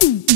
Mm.